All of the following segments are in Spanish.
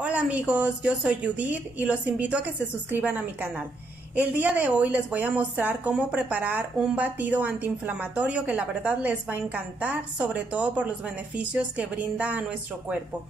Hola amigos, yo soy Judith y los invito a que se suscriban a mi canal. El día de hoy les voy a mostrar cómo preparar un batido antiinflamatorio que la verdad les va a encantar, sobre todo por los beneficios que brinda a nuestro cuerpo.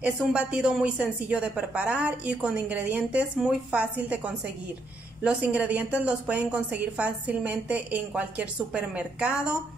Es un batido muy sencillo de preparar y con ingredientes muy fácil de conseguir. Los ingredientes los pueden conseguir fácilmente en cualquier supermercado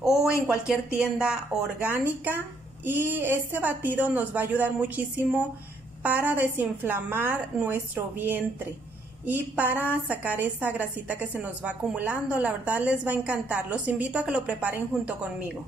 o en cualquier tienda orgánica y este batido nos va a ayudar muchísimo para desinflamar nuestro vientre y para sacar esa grasita que se nos va acumulando. La verdad les va a encantar. Los invito a que lo preparen junto conmigo.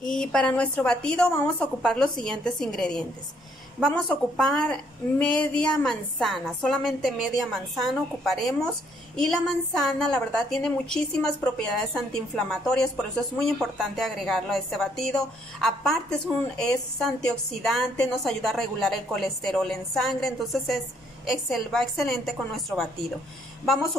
Y para nuestro batido vamos a ocupar los siguientes ingredientes. Vamos a ocupar media manzana, solamente media manzana ocuparemos y la manzana la verdad tiene muchísimas propiedades antiinflamatorias, por eso es muy importante agregarlo a este batido. Aparte es un es antioxidante, nos ayuda a regular el colesterol en sangre, entonces es excel, va excelente con nuestro batido. Vamos a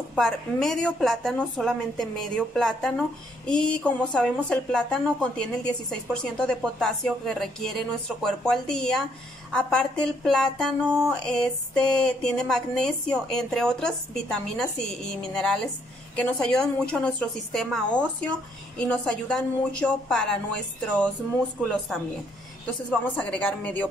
ocupar medio plátano, solamente medio plátano y como sabemos el plátano contiene el 16% de potasio que requiere nuestro cuerpo al día. Aparte el plátano este tiene magnesio, entre otras vitaminas y, y minerales que nos ayudan mucho a nuestro sistema óseo y nos ayudan mucho para nuestros músculos también. Entonces vamos a agregar medio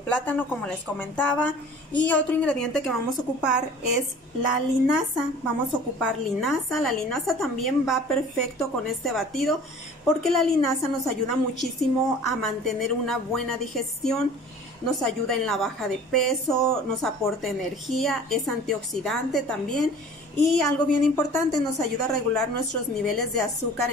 plátano como les comentaba y otro ingrediente que vamos a ocupar es la linaza. Vamos a ocupar linaza. La linaza también va perfecto con este batido porque la linaza nos ayuda muchísimo a mantener una buena digestión nos ayuda en la baja de peso, nos aporta energía, es antioxidante también y algo bien importante, nos ayuda a regular nuestros niveles de azúcar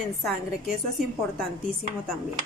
en sangre, que eso es importantísimo también.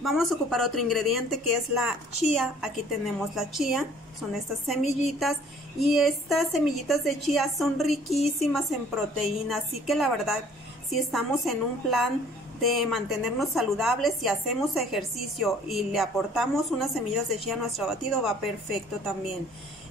Vamos a ocupar otro ingrediente que es la chía. Aquí tenemos la chía, son estas semillitas. Y estas semillitas de chía son riquísimas en proteína, así que la verdad, si estamos en un plan de mantenernos saludables, si hacemos ejercicio y le aportamos unas semillas de chía a nuestro batido, va perfecto también.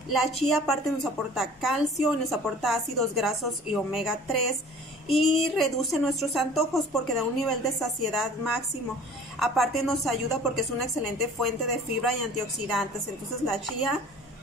La chía aparte nos aporta calcio, nos aporta ácidos grasos y omega 3 y reduce nuestros antojos porque da un nivel de saciedad máximo. Aparte nos ayuda porque es una excelente fuente de fibra y antioxidantes. Entonces la chía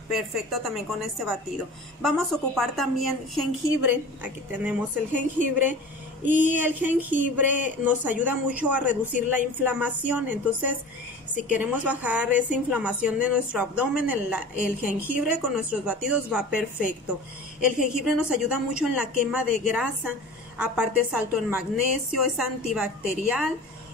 perfecto también con este batido. Vamos a ocupar también jengibre. Aquí tenemos el jengibre y el jengibre nos ayuda mucho a reducir la inflamación. Entonces, si queremos bajar esa inflamación de nuestro abdomen, el, jengibre con nuestros batidos va perfecto. El jengibre nos ayuda mucho en la quema de grasa. Aparte es alto en magnesio, es antibacterial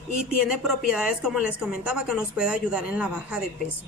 y tiene propiedades como les comentaba que nos puede ayudar en la baja de peso.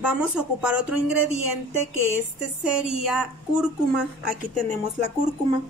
Vamos a ocupar otro ingrediente que este sería cúrcuma. Aquí tenemos la cúrcuma.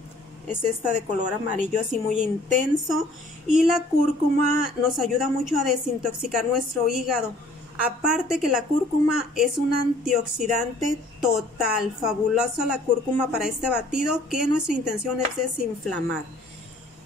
Es esta de color amarillo así muy intenso. Y la cúrcuma nos ayuda mucho a desintoxicar nuestro hígado. Aparte que la cúrcuma es un antioxidante total, fabulosa la cúrcuma para este batido que nuestra intención es desinflamar.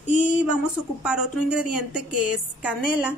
Y vamos a ocupar otro ingrediente que es canela.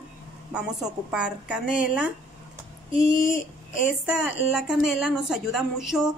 Vamos a ocupar canela. Y esta la canela nos ayuda mucho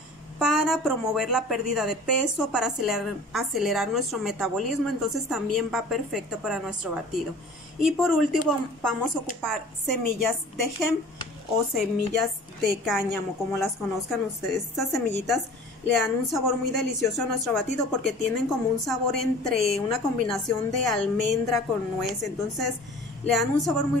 para promover la pérdida de peso, para acelerar, nuestro metabolismo, entonces también va perfecto para nuestro batido. Y por último vamos a ocupar semillas de hemp o semillas de cáñamo, como las conozcan ustedes. Estas semillitas le dan un sabor muy delicioso a nuestro batido porque tienen como un sabor entre una combinación de almendra con nuez, entonces le dan un sabor muy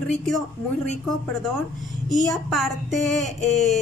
rico, muy rico, perdón, y aparte el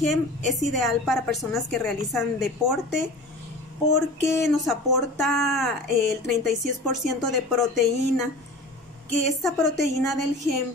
gem es ideal para personas que realizan deporte porque nos aporta el 36% de proteína, que esta proteína del gem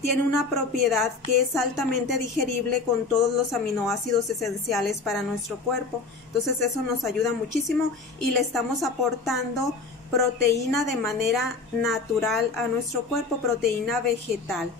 tiene una propiedad que es altamente digerible con todos los aminoácidos esenciales para nuestro cuerpo. Entonces eso nos ayuda muchísimo y le estamos aportando proteína de manera natural a nuestro cuerpo, proteína vegetal.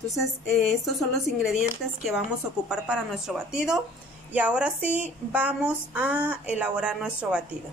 Entonces eh, estos son los ingredientes que vamos a ocupar para nuestro batido. Y ahora sí, vamos a elaborar nuestro batido.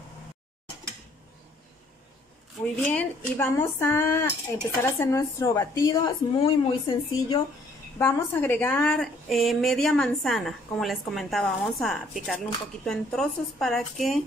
Muy bien, y vamos a empezar a hacer nuestro batido, es muy muy sencillo. Vamos a agregar eh, media manzana, como les comentaba, vamos a picarle un poquito en trozos para que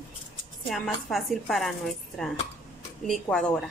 sea más fácil para nuestra licuadora.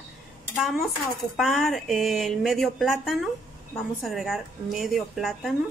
Vamos a ocupar el medio plátano, vamos a agregar medio plátano.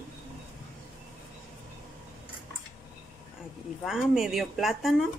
Y va medio plátano.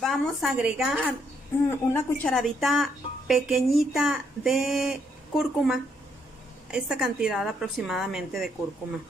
Vamos a agregar una cucharadita pequeñita de cúrcuma. Esta cantidad aproximadamente de cúrcuma.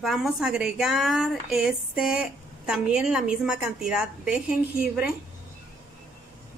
Vamos a agregar este también la misma cantidad de jengibre.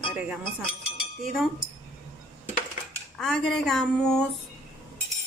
Agregamos a nuestro batido. Agregamos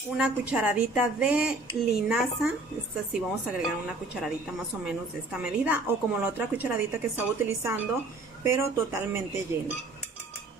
una cucharadita de linaza. Esta sí vamos a agregar una cucharadita más o menos de esta medida o como la otra cucharadita que estaba utilizando, pero totalmente llena.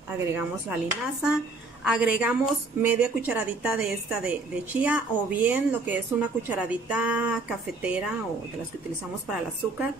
Agregamos la linaza. Agregamos media cucharadita de esta de, de chía o bien lo que es una cucharadita cafetera o de las que utilizamos para el azúcar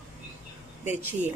de chía.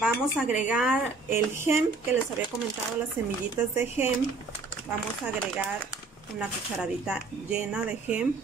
Vamos a agregar el gem que les había comentado, las semillitas de gem. Vamos a agregar una cucharadita llena de gem.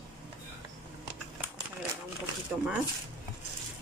Vamos a agregar un poquito más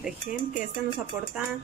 de gem, que este nos aporta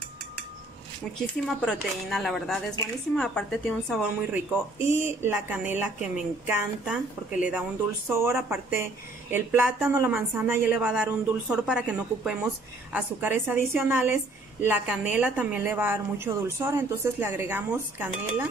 muchísima proteína, la verdad es buenísima, aparte tiene un sabor muy rico. Y la canela que me encanta porque le da un dulzor, aparte el plátano, la manzana ya le va a dar un dulzor para que no ocupemos azúcares adicionales, la canela también le va a dar mucho dulzor, entonces le agregamos canela.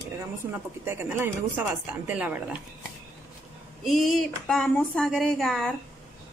Agregamos una poquita de canela, a mí me gusta bastante la verdad. Y vamos a agregar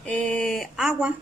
eh, agua.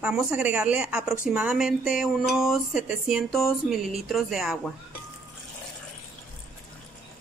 Vamos a agregarle aproximadamente unos 700 mililitros de agua.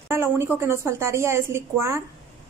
Ahora lo único que nos faltaría es licuar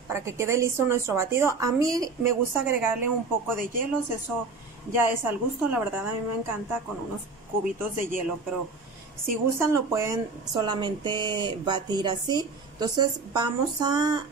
para que quede listo nuestro batido. A mí me gusta agregarle un poco de hielos, eso ya es al gusto. La verdad a mí me encanta con unos cubitos de hielo, pero si gustan lo pueden solamente batir así. Entonces vamos a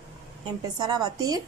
empezar a batir.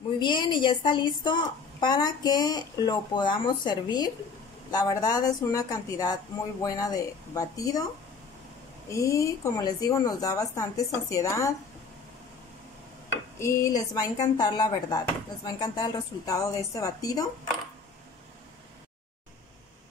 Muy bien, y ya está listo para que lo podamos servir. La verdad es una cantidad muy buena de batido y como les digo nos da bastante saciedad y les va a encantar la verdad, les va a encantar el resultado de este batido.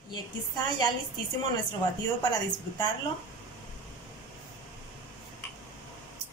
Y aquí está ya listísimo nuestro batido para disfrutarlo.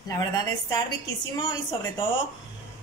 La verdad está riquísimo y sobre todo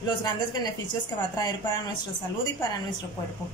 los grandes beneficios que va a traer para nuestra salud y para nuestro cuerpo.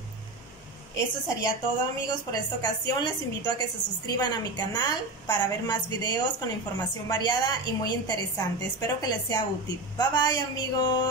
Eso sería todo amigos por esta ocasión. Les invito a que se suscriban a mi canal para ver más videos con información variada y muy interesante. Espero que les sea útil. Bye bye amigos.